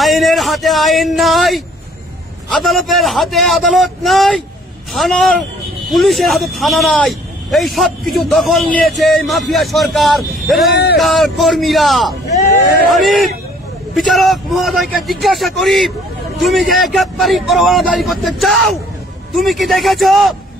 আইনের হাতে আইন নাই, আদালতের হাতে আদালত নাই, থানার পুলিশের হাতে থানা নাই। এই সব কিছু দখল নিয়েছে এই মাফিয়া সরকার এবং তার কর্মীরা। আমি বিচারক মহোদয়কে জিজ্ঞাসা করি, তুমি যে গ্রেপ্তারি পরোয়ানা জারি করতে চাও, তুমি কি দেখেছ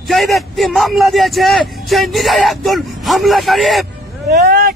যে ব্যক্তি মামলা দিয়েছে, সে নিজেই একজন হামলাকারী?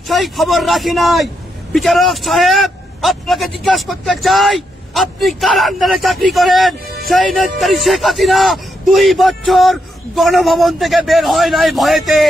সেই খবর রাখি নাই। বিচারক সাহেব আপনাকে জিজ্ঞাসা করতে চাই, আপনি কার আন্ডারে চাকরি করেন? সেই নেত্রী শেখ হাসিনা দুই বছর গণভবন থেকে বের হয় নাই ভয়েতে।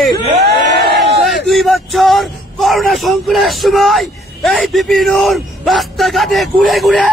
সেই দুই বছর করোনা সংকটের সময় এই বিপিনুর রাস্তাঘাটে ঘুরে ঘুরে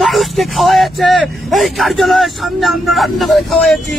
মানুষকে খাওয়াইছে এই কার্যালয়ের সামনে আমরা রান্না করে খাওয়াইছি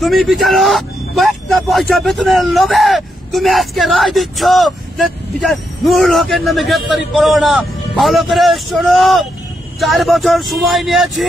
তুমি বিচারক, কয়েকটা পয়সা বেতনের লোভে তুমি আজকে রায় দিচ্ছ। নুরুল হকের নামে গ্রেপ্তারি করো না। ভালো করে শোনো। চার বছর সময় নিয়েছি।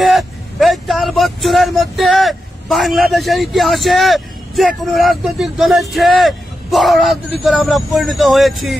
এই চার বছরের মধ্যে বাংলাদেশের ইতিহাসে যে কোনো রাজনৈতিক দলের চেয়ে বড় রাজনৈতিক দলে আমরা পরিণত হয়েছি।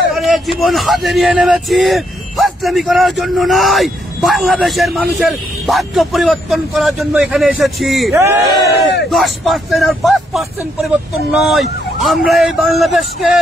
এখানে জীবন হাতে নিয়ে নেমেছি। ফাস্তামি করার জন্য নয় বাংলাদেশের মানুষের ভাগ্য পরিবর্তন করার জন্য এখানে এসেছি। দশ পার্সেন্ট আর পাঁচ পার্সেন্ট পরিবর্তন নয়। আমরা এই বাংলাদেশকে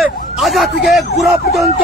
আগা থেকে গুড়া পর্যন্ত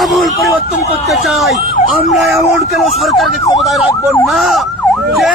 আমূল পরিবর্তন করতে চাই। আমরা এমন কেন সরকারকে ক্ষমতায় রাখব না যে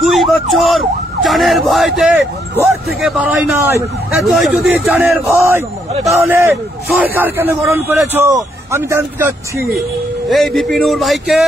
দুই বছর জানের ভয়তে ঘর থেকে বাড়াই নাই? এতই যদি জানের ভয়, তাহলে সরকার কেন গ্রহণ করেছ? আমি জানতে চাচ্ছি। এই বিপিনুর ভাইকে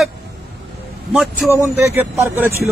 মৎস্য ভবন থেকে গ্রেপ্তার করেছিল।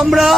আমরা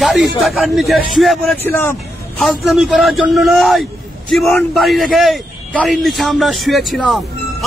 চারিশ টাকার নিচে শুয়ে পড়েছিলাম। ফাজলামি করার জন্য নয় জীবন বাড়ি রেখে গাড়ির নিচে আমরা শুয়েছিলাম।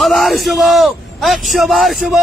আবার শুভ একশো বার শুভ।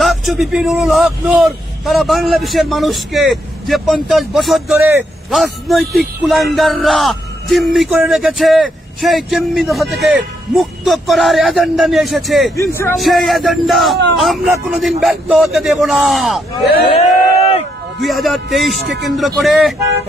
ডাকছু বিপিনুরুল হক নূর তারা বাংলাদেশের মানুষকে যে পঞ্চাশ বছর ধরে রাজনৈতিক কুলাঙ্গাররা জিম্মি করে রেখেছে সেই জিম্মি দশা থেকে মুক্ত করার এজেন্ডা নিয়ে এসেছে। সেই এজেন্ডা আমরা কোনোদিন ব্যর্থ হতে দেব না। দুই হাজার তেইশকে কেন্দ্র করে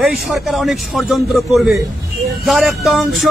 এই সরকার অনেক ষড়যন্ত্র করবে। যার একটা অংশ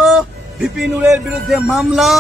ভিপিনুরের বিরুদ্ধে মামলা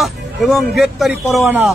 এবং গ্রেপ্তারি পরোয়ানা।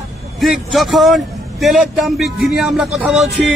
ঠিক যখন তেলের দাম বৃদ্ধি নিয়ে আমরা কথা বলছি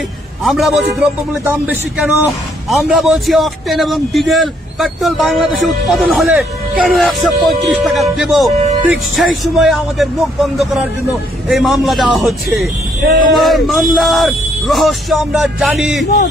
আমরা বলছি দ্রব্যমূল্যের দাম বেশি কেন? আমরা বলছি অকটেন এবং ডিজেল পেট্রোল বাংলাদেশে উৎপাদন হলে কেন একশো পঁয়ত্রিশ টাকা দেব? ঠিক সেই সময় আমাদের মুখ বন্ধ করার জন্য এই মামলা দেওয়া হচ্ছে। তোমার মামলার রহস্য আমরা জানি,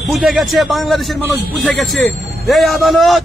বুঝে গেছে, বাংলাদেশের মানুষ বুঝে গেছে। এই আদালত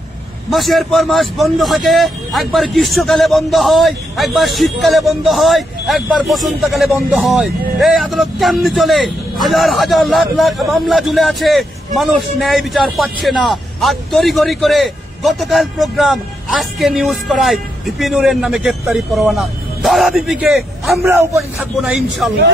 মাসের পর মাস বন্ধ থাকে, একবার গ্রীষ্মকালে বন্ধ হয়, একবার শীতকালে বন্ধ হয়, একবার বসন্তকালে বন্ধ হয়। এই আদালত কেমনি চলে? হাজার হাজার, লাখ লাখ মামলা ঝুলে আছে, মানুষ ন্যায় বিচার পাচ্ছে না। আর তড়িঘড়ি করে গতকাল প্রোগ্রাম, আজকে নিউজ করায় বিপিনুরের নামে গ্রেপ্তারি পরোয়ানা। ধরা বিপিকে আমরা উপরে থাকব না ইনশাল্লাহ